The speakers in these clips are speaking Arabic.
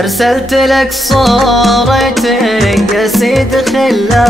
أرسلت لك سيد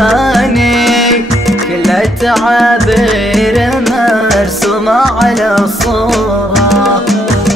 خلاني كل التعابير مرسومة على الصورة.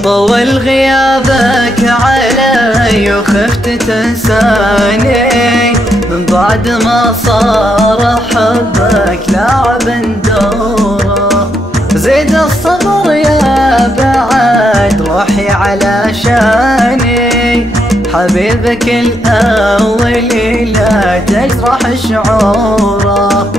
طول غيابك علي وخفت تنساني. من بعد ما صار حبك لاعب دوره. زيد الصبر يا بعد روحي على شاني. حبيبك الأول لا تجرح شعوره.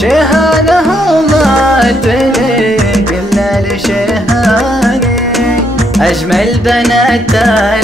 شهانه ما تليق إلا لشهاني. أجمل بنات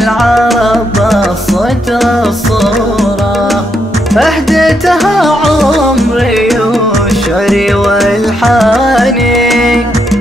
العرب بصت الصورة فهدتها عمري وشعري والحاني.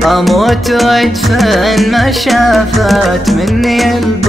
أموت وأدفن ما شافت مني البورة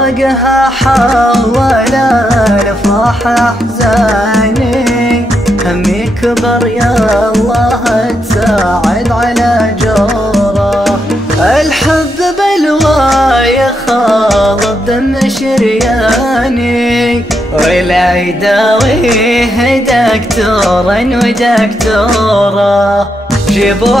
فراقها حول الافراح أحزاني. همي كبر يا الله تساعد على جوره. الحب بلوى خالد دم شرياني. ولا يداويه دكتورا ودكتوره جيبوا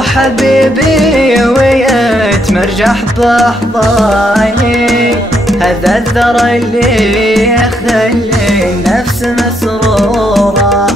حبيبي ويتمرجح بأحضاني. هذا الذر اللي يخلي النفس مسرورة.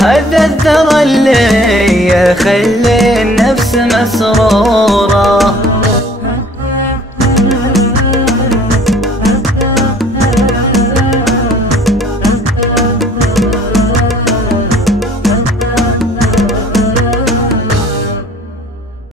هذا الذر اللي يخلي النفس مسرورة.